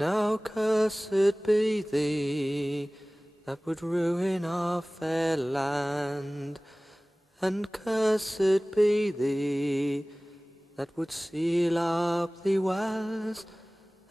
Now cursed be thee that would ruin our fair land, and cursed be thee that would seal up the wells,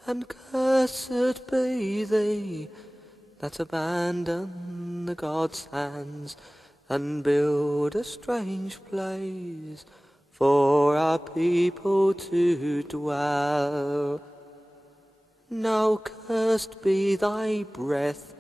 and cursed be thee that abandon the God's hands and build a strange place for our people to dwell. Now cursed be thy breath,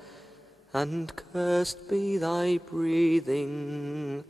and cursed be thy breathing,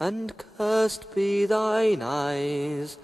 and cursed be thine eyes,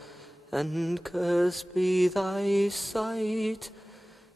and cursed be thy sight,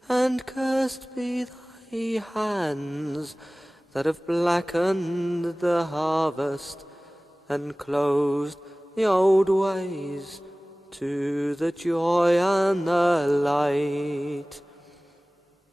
and cursed be thy hands that have blackened the harvest and closed the old ways to the joy and the light.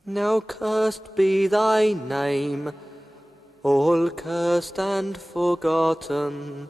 Now cursed be thy name, all cursed and forgotten,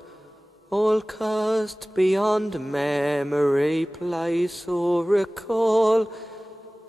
all cursed beyond memory, place, or recall,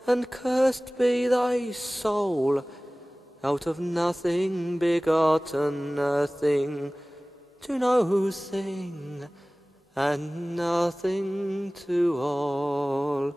and cursed be thy soul, out of nothing begotten a thing, to no thing and nothing to all.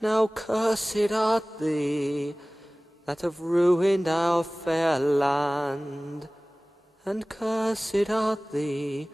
Now cursed art thee that have ruined our fair land, and cursed art thee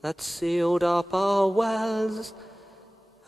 that sealed up our wells,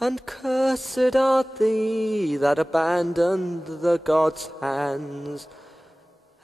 and cursed art thee that abandoned the God's hands,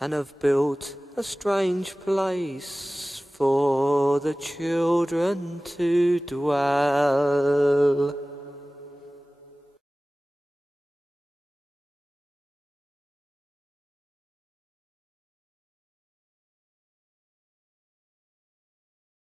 and have built a strange place for the children to dwell.